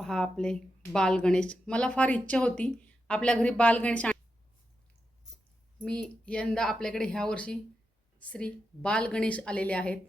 पहा आपले बाल गणेश. मला फार इच्छा होती आपल्या घरी बाल गणेश मी यंदा आपल्याकडे ह्या वर्षी श्री बाल गणेश आलेले आहेत.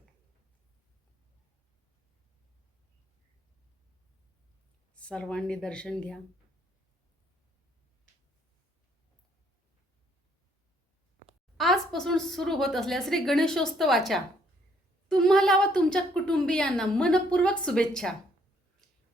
सर्वांनी दर्शन घ्या. आजपासून सुरू होत असल्या श्री गणेशोत्सवाच्या तुम्हाला व तुमच्या कुटुंबियांना मनपूर्वक शुभेच्छा.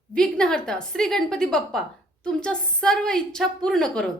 विघ्नहर्ता श्री गणपती बाप्पा तुमच्या सर्व इच्छा पूर्ण करो.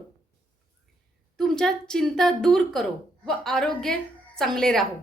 तुमच्या चिंता दूर करो व आरोग्य चांगले राहो.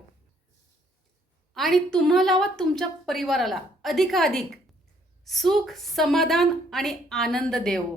आणि तुम्हाला व तुमच्या परिवाराला अधिकाधिक सुख समाधान आणि आनंद देवो.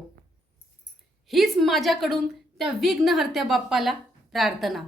हीच माझ्याकडून त्या विघ्नहर्त्या बाप्पाला प्रार्थना.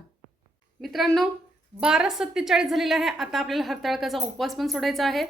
मित्रांनो बारा सत्तेचाळीस झालेला आहे. आता आपल्याला हरताळकाचा उपवास पण सोडायचा आहे.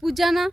पूजा ना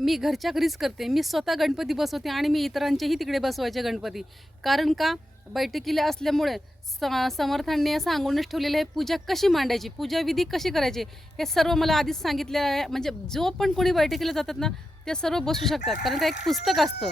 मी घरच्या घरीच करते. मी स्वतः गणपती बसवते आणि मी इतरांचेही तिकडे बसवायचे गणपती. कारण का? बैठकीला असल्यामुळे स समर्थांनी सांगूनच ठेवलेलं आहे पूजा कशी मांडायची? पूजा विधी कशी करायची? हे सर्व मला आधीच सांगितलेलं आहे. म्हणजे जो पण कोणी बैठकीला जातात ना ते सर्व बसू शकतात. कारण ते एक पुस्तक असतं.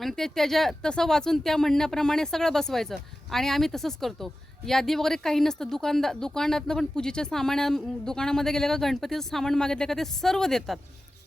आणि ते त्याच्या तसं वाचून त्या म्हणण्याप्रमाणे सगळं बसवायचं. आणि आम्ही तसंच करतो. यादी वगैरे काही नसतं. दुकानदा दुकानातनं पण पूजेच्या सामान दुकानामध्ये गेल्या का गणपतीचं सामान मागितलं का ते सर्व देतात.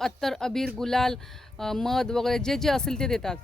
अत्तर अबीर गुलाल मध वगैरे जे जे असेल ते देतात.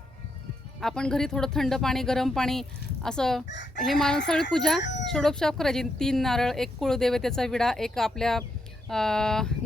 आपण घरी थोडं थंड पाणी गरम पाणी असं हे माणूस सगळी पूजा षोडोपशाप करायची. तीन नारळ एक कुळदेवतेचा विडा एक आपल्या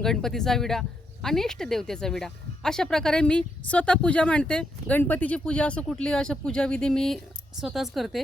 गणपतीचा विडा आणि इष्टदेवतेचा विडा. अशा प्रकारे मी स्वतः पूजा मांडते. गणपतीची पूजा असं कुठली अशा पूजाविधी मी स्वतःच करते.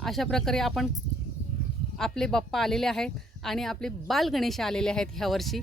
अशा प्रकारे आपण आपले बाप्पा आलेले आहेत आणि आपले बाल गणेश आलेले आहेत ह्या वर्षी.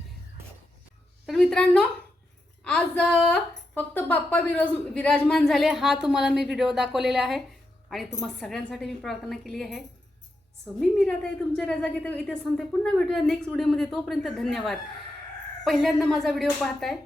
तर मित्रांनो आज फक्त बाप्पा विराज विराजमान झाले. हा तुम्हाला मी व्हिडिओ दाखवलेला आहे. आणि तुम्हा सगळ्यांसाठी मी प्रार्थना केली आहे. सो मी मी राहता आहे तुमच्या रजा घेते. इथे सांगते पुन्हा भेटूया नेक्स्ट व्हिडिओमध्ये तोपर्यंत धन्यवाद. पहिल्यांदा माझा व्हिडिओ पाहताय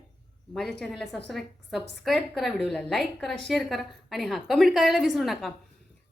माझ्या चॅनलला सबस्क्राईब सबस्क्राईब करा व्हिडिओला लाईक करा शेअर करा. आणि हां कमेंट करायला विसरू नका.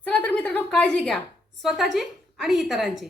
चला तर मित्रांनो काळजी घ्या. स्वतःची आणि इतरांची.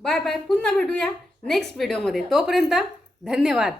बाय बाय पुन्हा भेटूया नेक्स्ट व्हिडिओमध्ये तोपर्यंत धन्यवाद.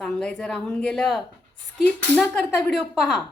सांगायचं राहून गेलं स्किप न करता व्हिडिओ पहा.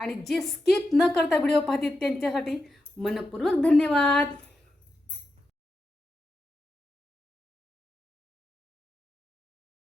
आणि जे स्किप न करता व्हिडिओ पाहतील त्यांच्यासाठी मनपूर्वक धन्यवाद.